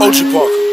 Ultra Park.